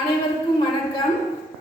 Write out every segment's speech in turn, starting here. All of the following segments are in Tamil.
அனைவருக்கும் வணக்கம்.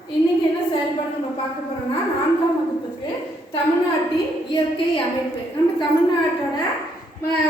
இன்னைக்கு என்ன செயல்பாடு நம்ம பார்க்க போறோம்னா நான்காம் வகுப்புக்கு தமிழ்நாட்டின் இயற்கை அமைப்பு. நம்ம தமிழ்நாட்டோட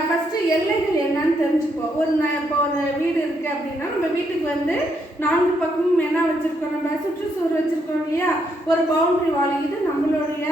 ஃபஸ்ட்டு எல்லைகள் என்னன்னு தெரிஞ்சுப்போம். ஒரு ந- இப்போ ஒரு வீடு இருக்கு அப்படின்னா நம்ம வீட்டுக்கு வந்து நான்கு பக்கமும் என்ன வச்சிருக்கோம்? நம்ம சுற்றுச்சூழல் வச்சிருக்கோம் இல்லையா? ஒரு பவுண்டரி வாலி இது நம்மளுடைய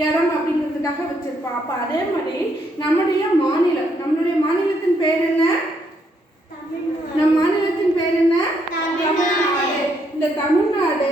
இடம் அப்படிங்கிறதுக்காக வச்சுருப்போம். அப்போ அதே மாதிரி நம்முடைய மாநிலம் நம்மளுடைய மாநிலத்தின் பேர் என்ன நம் மாநிலத்தின் பேர் என்ன தமிழ்நாடு இந்த தமிழ்நாடு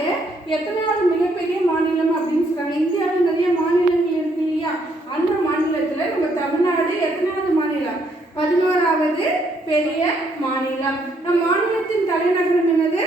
எத்தனாவது மிகப்பெரிய மாநிலம் அப்படின்னு சொல்றாங்க இந்தியாவில் நிறைய மாநிலங்கள் இருக்கு இல்லையா அந்த மாநிலத்துல நம்ம தமிழ்நாடு எத்தனாவது மாநிலம் பதினோராவது பெரிய மாநிலம் நம் மாநிலத்தின் தலைநகரம் என்னது?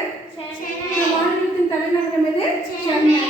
மாநிலத்தின் தலைநகரம் எது? சென்னை.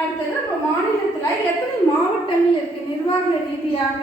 அடுத்தது நம்ம மாநிலத்துல எத்தனை மாவட்டங்கள் இருக்கு? நிர்வாக ரீதியாக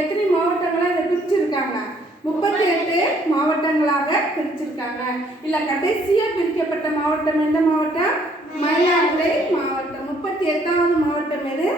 எத்தனை மாவட்டங்களா இதை பிரிச்சிருக்காங்க? முப்பத்தி எட்டு மாவட்டங்களாக பிரிச்சிருக்காங்க. இல்ல கடைசியா பிரிக்கப்பட்ட மாவட்டம் எந்த மாவட்டம்? மயிலாடுதுறை மாவட்டம். முப்பத்தி எட்டாவது மாவட்டம் எது?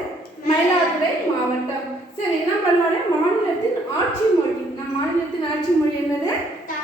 மயிலாடுதுறை மாவட்டம். சரி என்ன பண்ணுவாங்க மாநிலத்தின் ஆட்சி மொழி. நம் மாநிலத்தின் ஆட்சி மொழி என்னது?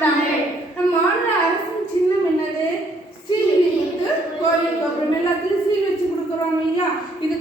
தமிழ் நம் மாநில அரசின் சின்னம் என்னது ஸ்ரீவில்லிபுத்து கோவில் கோபுரம் எல்லாத்துலயும் சீல் வச்சு கொடுக்குறோம் இல்லையா இது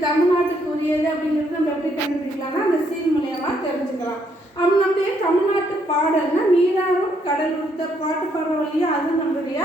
உரியது அப்படிங்கிறது நம்ம எப்படி கண்டுபிடிக்கலாம்னா அந்த சீல் மூலியமா தெரிஞ்சுக்கலாம். அப்ப நம்முடைய தமிழ்நாட்டு பாடல்னா நீராறும் கடல் உடுத்த பாட்டு பாடுறோம் இல்லையா அது நம்மளுடைய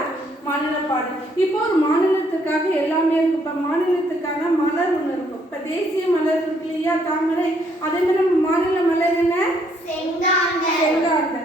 மாநில பாடல். இப்போ ஒரு மாநிலத்துக்காக எல்லாமே இருக்கு. இப்போ மாநிலத்துக்கான மலர் ஒன்று இருக்கும் இப்போ தேசிய மலர் இருக்கு இல்லையா தாமரை? அதே மாதிரி நம்ம மாநில மலர் என்ன? செங்காந்தர்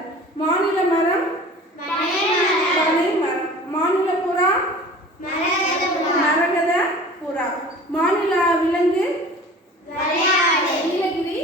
மாநில மரம்? பனை மரம் மாநில புறா? மரகத புறா மாநில விலங்கு? நீலகிரி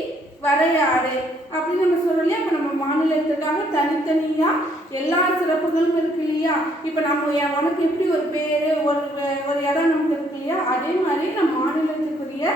வரையாடு. அப்படின்னு நம்ம சொல்றோம் இல்லையா? இப்போ நம்ம மாநிலத்துக்காக தனித்தனியாக எல்லா சிறப்புகளும் இருக்கு இல்லையா? இப்போ நம்ம உனக்கு எப்படி ஒரு பேர் ஒரு ஒரு இடம் நமக்கு இருக்கு இல்லையா? அதே மாதிரி நம்ம மாநிலத்துக்குரிய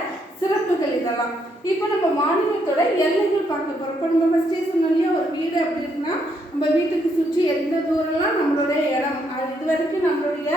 சிறப்புகள் இதெல்லாம். இப்போ நம்ம மாநிலத்தோட எல்லைகள் பார்க்க போகிறோம் இப்போ நம்ம ஃபஸ்ட்டே சொன்னோம் இல்லையா? ஒரு வீடு அப்படி இருக்குன்னா நம்ம வீட்டுக்கு சுற்றி எந்த தூரம்லாம் நம்மளுடைய இடம்? அது இது வரைக்கும் நம்மளுடைய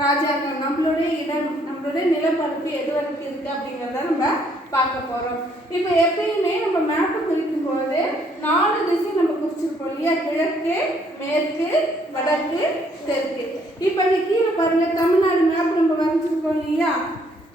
ராஜாங்கம் நம்மளுடைய இடம் நம்மளுடைய நிலப்பரப்பு எது வரைக்கும் இருக்குது அப்படிங்கிறத நம்ம பார்க்க போகிறோம் இப்போ எப்பயுமே நம்ம மேப்பு குறிக்கும் போது நாலு திசை நம்ம குறிச்சிருப்போம் இல்லையா? கிழக்கு மேற்கு வடக்கு தெற்கு. இப்போ நீ கீழே பாருங்க தமிழ்நாடு மேப் நம்ம வரைஞ்சிருக்கோம் இல்லையா?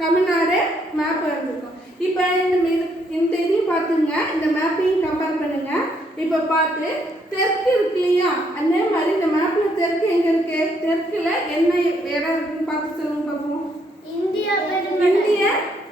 தமிழ்நாடு மேப் வரைஞ்சிருக்கோம். இப்போ இந்த இந்த இதையும் பார்த்துங்க இந்த மேப்பையும் கம்பேர் பண்ணுங்க. இப்போ பார்த்து தெற்கு இருக்கு இல்லையா? அதே மாதிரி இந்த மேப்பில் தெற்கு எங்கே இருக்கு? தெற்குல என்ன இடம் இருக்குன்னு பார்த்து சொல்லுங்க பார்ப்போம் இந்தியா இந்திய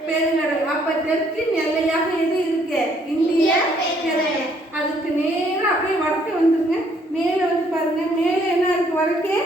பெருங்கடல் அப்ப தெற்கின் எல்லையாக எது இருக்கு இந்திய பெருங்கடல் அதுக்கு நேரா அப்படியே வடக்கு வந்துருங்க மேல வந்து பாருங்க மேல என்ன இருக்கு வடக்கே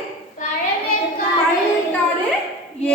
பழவேற்காடு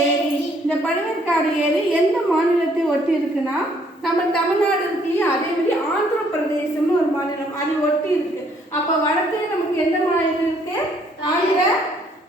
ஏரி இந்த பழவேற்காடு ஏரி எந்த மாநிலத்தை ஒட்டி இருக்குன்னா நம்ம தமிழ்நாடு இருக்கு அதே மாதிரி ஆந்திர பிரதேசம்னு ஒரு மாநிலம் அது ஒட்டி இருக்கு அப்ப வடக்கே நமக்கு எந்த மாநிலம் இருக்கு? ஆந்திர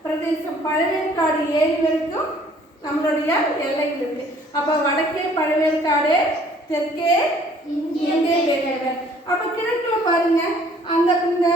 பிரதேசம் பழவேற்காடு ஏரி வரைக்கும் நம்மளுடைய எல்லைகள் இருக்கு. அப்ப வடக்கே பழவேற்காடு தெற்கே இந்திய பெருங்கடல் அப்ப கிழக்குல பாருங்க அந்த இந்த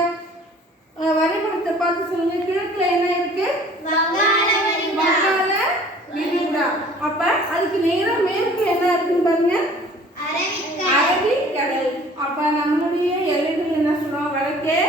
அஹ், வரைபடத்தை பார்த்து சொல்லுங்க கிழக்குல என்ன இருக்கு வங்காள விரிகுடா அப்ப அதுக்கு நேரா மேற்கு என்ன இருக்குன்னு பாருங்க அரபிக்கடல் அப்ப நம்மளுடைய எல்லைகள் என்ன சொல்றோம் வடக்கே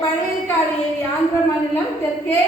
பழவேற்காடு ஏரி ஆந்திர மாநிலம் தெற்கே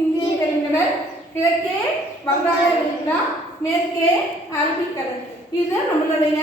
இந்திய பெருங்கடல் கிழக்கே வங்காள விரிகுடா மேற்கே அரபிக்கடல் இது நம்மளுடைய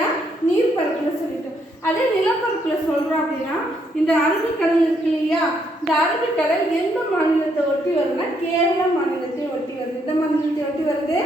நீர்ப்பரப்புல சொல்லிட்டோம் அதே நிலப்பரப்புல சொல்றோம் அப்படின்னா இந்த அரபிக்கடல் இருக்கு இல்லையா? இந்த அரபிக்கடல் எந்த மாநிலத்தை ஒட்டி வருதுன்னா கேரள மாநிலத்தை ஒட்டி வருது. எந்த மாநிலத்தை ஒட்டி வருது?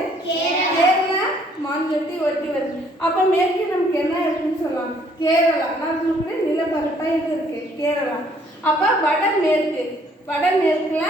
கேரள. மாநிலத்தை ஒட்டி வருது. அப்ப மேற்கு நமக்கு என்ன இருக்குன்னு சொல்லலாம்? கேரளா. நமக்கு நிலப்பரப்பா இது இருக்கு? கேரளா. அப்ப வடமேற்கு. வடமேற்குல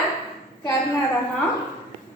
கர்நாடகா.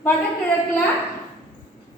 வடகிழக்குல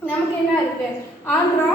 நமக்கு என்ன இருக்குது ஆந்திரா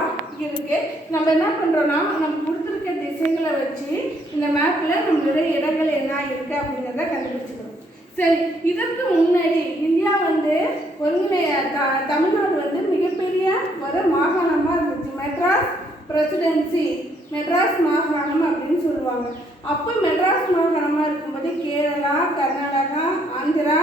இருக்குது நம்ம என்ன பண்ணுறோன்னா நம்ம கொடுத்துருக்க திசைகளை வச்சு இந்த மேப்பில் நம்மளுடைய இடங்கள் என்ன இருக்குது அப்படிங்கிறத கண்டுபிடிச்சுக்கிறோம் சரி இதற்கு முன்னாடி இந்தியா வந்து ஒருங்கிணை த தமிழ்நாடு வந்து மிகப்பெரிய ஒரு மாகாணமாக இருந்துச்சு. மெட்ராஸ் பிரசிடென்சி மெட்ராஸ் மாகாணம் அப்படின்னு சொல்லுவாங்க. அப்போ மெட்ராஸ் மாகாணமாக இருக்கும்போது கேரளா கர்நாடகா ஆந்திரா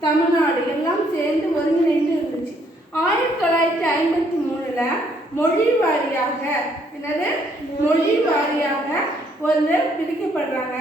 தமிழ்நாடு எல்லாம் சேர்ந்து ஒருங்கிணைந்து இருந்துச்சு. ஆயிரத்தி தொள்ளாயிரத்தி ஐம்பத்தி மூணுல மொழி வாரியாக என்னது? மொழி வாரியாக வந்து பிரிக்கப்படுறாங்க.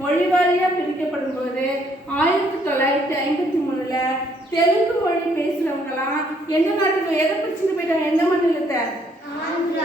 மொழி வாரியாக பிரிக்கப்படும் போது ஆயிரத்தி தொள்ளாயிரத்தி ஐம்பத்தி மூணுல தெலுங்கு மொழி பேசுறவங்கலாம் எந்த நாட்டுக்கு எதை பிரிச்சுட்டு போயிட்டாங்க? எந்த மாநிலத்தை?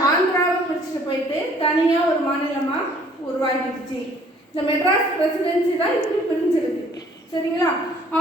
ஆந்திராவை பிரிச்சுட்டு போயிட்டு தனியா ஒரு மாநிலமா உருவாகிடுச்சு. இந்த மெட்ராஸ் பிரசிடென்சி தான் இப்படி பிரிஞ்சிருக்கு. சரிங்களா?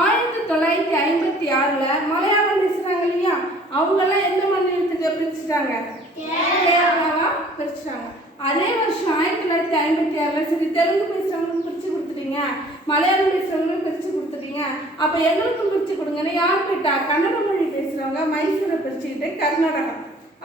ஆயிரத்தி தொள்ளாயிரத்தி ஐம்பத்தி ஆறுல மலையாளம் பேசுறாங்க இல்லையா? அவங்கெல்லாம் எந்த மாநிலத்துக்கு பிரிச்சுட்டாங்க? கேரளாவா? பிரிச்சுட்டாங்க. அதே வருஷம் ஆயிரத்தி தொள்ளாயிரத்தி ஐம்பத்தி ஆறுல சரி தெலுங்கு பேசுறவங்களுக்கு பிரிச்சு கொடுத்துட்டீங்க. மலையாளம் பேசுகிறவங்களும் பிரிச்சு கொடுத்துட்டீங்க. அப்ப எங்களுக்கும் பிரிச்சு கொடுங்கன்னு யார் போயிட்டா கன்னட மொழி பேசுறவங்க மைசூரை பிரிச்சுக்கிட்டு கர்நாடகா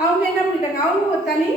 அவங்க என்ன பண்ணிட்டாங்க? அவங்க ஒரு தனி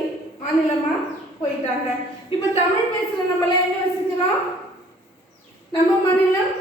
மாநிலமா போயிட்டாங்க. இப்ப தமிழ் பேசுற நம்மள எங்க வசிக்கிறோம் நம்ம மாநிலம்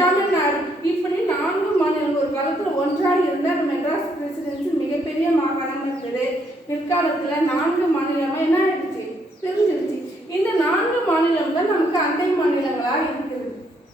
தமிழ்நாடு இப்படி நான்கு மாநிலங்கள் ஒரு காலத்தில் ஒன்றாக இருந்த மெட்ராஸ் பிரசிடென்சி மிகப்பெரிய மாகாணம் இருந்தது பிற்காலத்தில் நான்கு மாநிலமாக என்ன ஆயிடுச்சு? தெரிஞ்சிருச்சு இந்த நான்கு மாநிலம் தான் நமக்கு அண்டை மாநிலங்களாக இருக்குது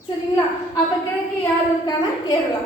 சரிங்களா? அப்போ கிழக்கு யார் இருக்கானா கேரளா.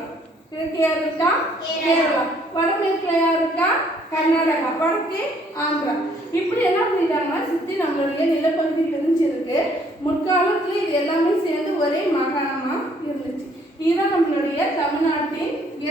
கிழக்கு யார் இருக்கா? கேரளா. வடமேற்கில் யார் இருக்கா? கர்நாடகா. வடக்கே ஆந்திரா. இப்படி என்ன பண்ணிட்டாங்கன்னா சுற்றி நம்மளுடைய நிலப்பகுதி பிரிஞ்சிருக்கு முற்காலத்துல இது எல்லாமே சேர்ந்து ஒரே மாகாணமாக இருக்கு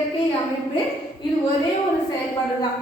செயற்கை அமைப்பு இது ஒரே ஒரு செயல்பாடு தான்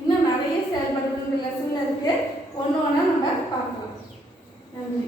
இன்னும் நிறைய செயல்பாடுகள் இந்த லெசன்ல இருக்கு. ஒன்று ஒன்றா நம்ம பார்க்கலாம். நன்றி.